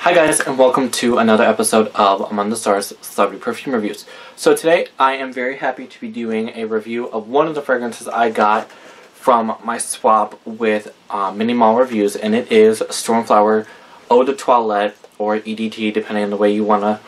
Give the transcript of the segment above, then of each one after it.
Hi guys and welcome to another episode of Among the Stars Celebrity Perfume Reviews. So today I am very happy to be doing a review of one of the fragrances I got from my swap with uh, Mini Mall Reviews and it is Stormflower Eau de Toilette or EDT depending on the way you want to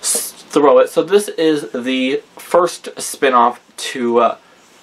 throw it. So this is the first spin-off to uh,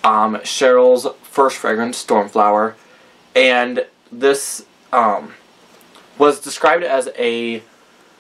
um, Cheryl's first fragrance, Stormflower, and this um, was described as a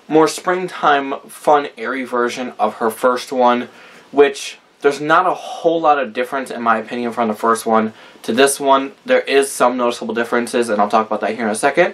more springtime, fun, airy version of her first one, which there's not a whole lot of difference, in my opinion, from the first one to this one. There is some noticeable differences, and I'll talk about that here in a second.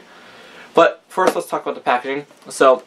But first, let's talk about the packaging. So,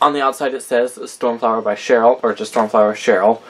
on the outside it says Stormflower by Cheryl, or just Stormflower Cheryl.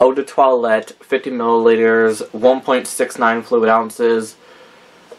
Eau de Toilette, 50 milliliters, 1.69 fluid ounces.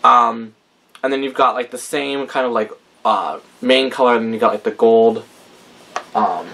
Um, and then you've got like the same kind of like uh, main color, and then you got like the gold. Um,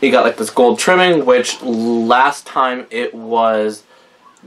you got like this gold trimming, which last time it was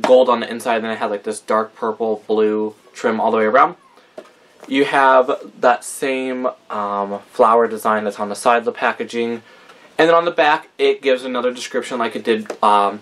gold on the inside, and then it had like this dark purple blue trim all the way around. You have that same um, flower design that's on the side of the packaging. And then on the back, it gives another description like it did um,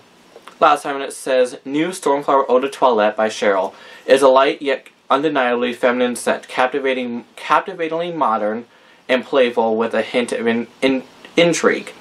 last time, and it says, New Stormflower Eau de Toilette by Cheryl is a light yet undeniably feminine scent, captivating, captivatingly modern and playful with a hint of in, in, intrigue.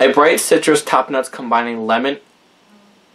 A bright citrus top notes combining lemon,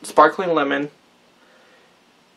sparkling lemon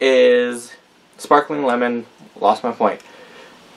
is, sparkling lemon, lost my point.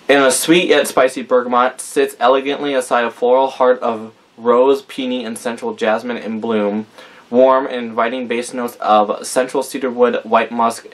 And a sweet yet spicy bergamot sits elegantly aside a floral heart of rose, peony, and central jasmine in bloom. Warm and inviting base notes of central cedarwood, white musk,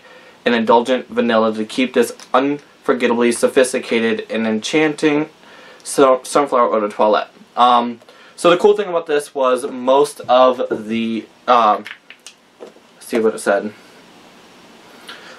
and indulgent vanilla to keep this unforgettably sophisticated and enchanting Stormflower eau de toilette. Um, so the cool thing about this was most of the, um, see what it said.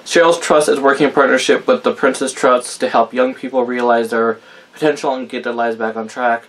Cheryl's Trust is working in partnership with the Prince's Trust to help young people realize their potential and get their lives back on track.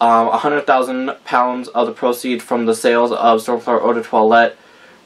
Um, 100,000 pounds of the proceeds from the sales of Stormflower Eau de Toilette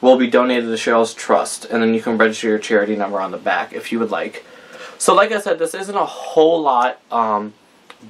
will be donated to Cheryl's Trust, and then you can register your charity number on the back if you would like. So like I said, this isn't a whole lot um,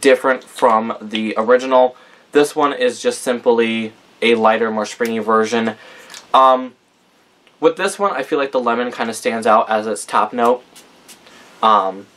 different from the original. This one is just simply a lighter, more springy version. Um, with this one, I feel like the lemon kind of stands out as its top note. Um,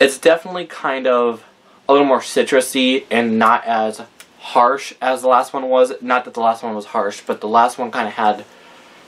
it's definitely kind of a little more citrusy and not as harsh as the last one was. Not that the last one was harsh, but the last one kind of had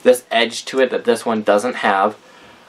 this edge to it that this one doesn't have.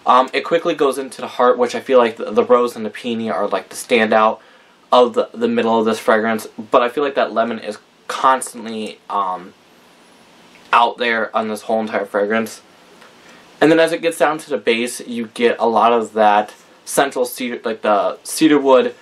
Um, it quickly goes into the heart, which I feel like the, the, rose and the peony are like the standout of the, the middle of this fragrance. But I feel like that lemon is constantly um, out there on this whole entire fragrance. And then as it gets down to the base, you get a lot of that central cedar, like the cedar wood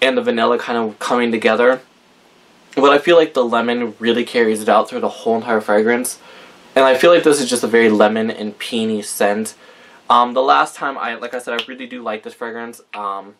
and the vanilla kind of coming together. But I feel like the lemon really carries it out through the whole entire fragrance. And I feel like this is just a very lemon and peony scent. Um, the last time, I like I said, I really do like this fragrance. Um,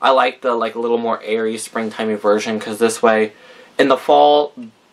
I like the like a little more airy springtimey version because this way, in the fall,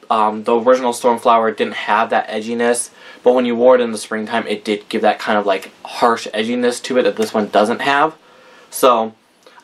um, the original Stormflower didn't have that edginess, but when you wore it in the springtime, it did give that kind of like harsh edginess to it that this one doesn't have. So,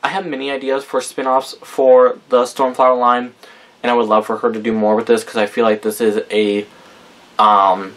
I have many ideas for spin-offs for the Stormflower line, and I would love for her to do more with this because I feel like this is a, um,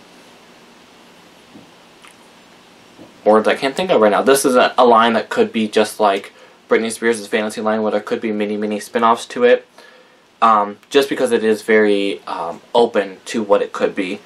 words I can't think of right now. This is a, a line that could be just like Britney Spears' fantasy line where there could be many, many spin-offs to it um, just because it is very um, open to what it could be.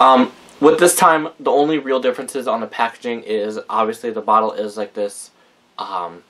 Um, with this time, the only real differences on the packaging is obviously the bottle is like this um,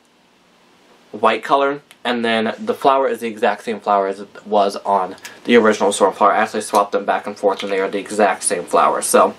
white color, and then the flower is the exact same flower as it was on the original Stormflower. I actually swapped them back and forth, and they are the exact same flower. So,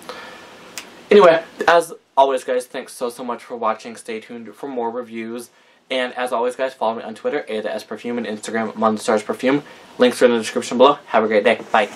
anyway, as always, guys, thanks so, so much for watching. Stay tuned for more reviews. And as always, guys, follow me on Twitter, Ada S Perfume, and Instagram, Among the Stars Perfume. Links are in the description below. Have a great day. Bye.